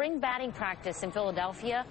Spring batting practice in Philadelphia.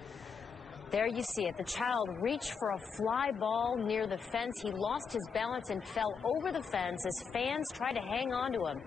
There you see it. The child reached for a fly ball near the fence. He lost his balance and fell over the fence as fans tried to hang on to him.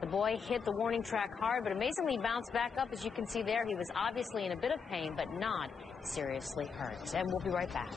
The boy hit the warning track hard, but amazingly bounced back up. As you can see there, he was obviously in a bit of pain, but not seriously hurt. And we'll be right back.